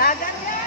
Dagat yan!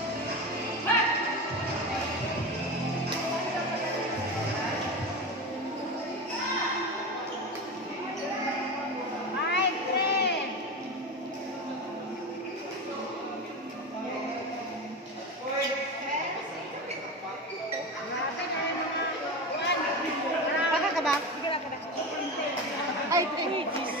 Wait,